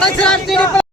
கலாச்சாரம்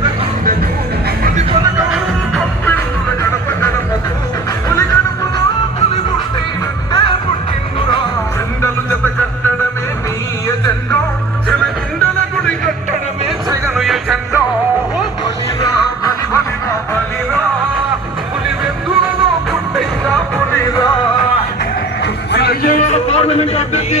పార్లమెంట్ అభ్యర్థి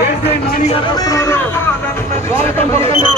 వేసే నాని గారు వస్తున్నారు. స్వాగతం పలకండి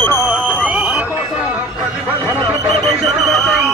మన పెద్దల భవిష్యత్తు కోసం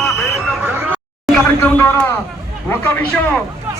కార్యక్రమం ద్వారా ఒక విషయం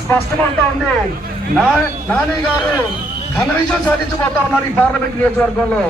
స్పష్టమవుతా ఉంది. నాని గారు ఘన విజయం సాధించబోతా ఉన్నారు ఈ పార్లమెంట్ నియోజకవర్గంలో.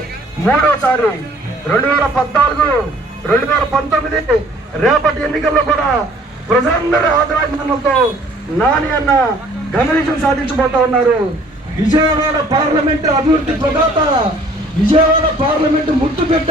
మూడోసారి రెండు వేల పద్నాలుగు రెండు వేల పంతొమ్మిది రేపటి ఎన్నికల్లో కూడా ప్రజలందరి ఆదరాభిమానంతో నాని అన్న ఘన విజయం సాధించబోతా ఉన్నారు. విజయవాడ పార్లమెంట్ అభివృద్ధి ప్రదాత విజయవాడ పార్లమెంట్ ముట్టు బిడ్డ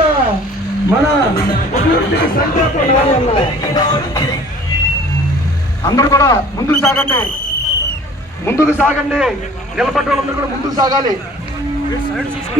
మన అభివృద్ధికి సంకల్పం అందరూ కూడా ముందుకు సాగండి. ముందుకు సాగండి. నిలబడ్డ వాళ్ళందరూ కూడా ముందుకు సాగాలి.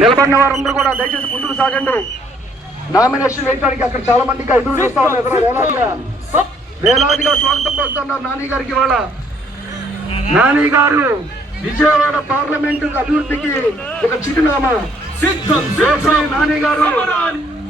నిలబడిన వారందరూ కూడా దయచేసి ముందుకు సాగండి. నామినేషన్ వేయడానికి అక్కడ చాలా మందికి ఎదురు చూస్తా ఉన్నారు. వేలాదిగా? వేలాదిగా స్వాగతం పొందుతున్నారు నాని గారికి ఇవాళ. నాని గారు విజయవాడ పార్లమెంటు అభివృద్ధికి ఒక చిరునామా నాని గారు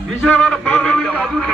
విజయవాడ పార్లమెంట్ అభివృద్ధి.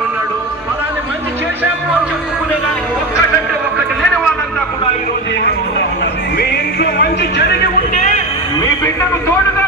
ఉన్నాడు అలానే మంచి చేశాము అని చెప్పుకునే దానికి ఒక్కటంటే ఒక్కటి లేని వాళ్ళంతా కూడా ఈ రోజు. మీ ఇంట్లో మంచి జరిగి ఉంటే మీ బిడ్డకు తోడుగా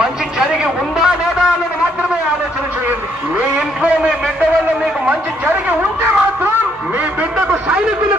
మంచి జరిగి ఉందా లేదా అన్నది మాత్రమే ఆలోచన చేయండి. మీ ఇంట్లో మీ బిడ్డ వల్ల మీకు మంచి జరిగి ఉంటే మాత్రం మీ బిడ్డకు సైనికులు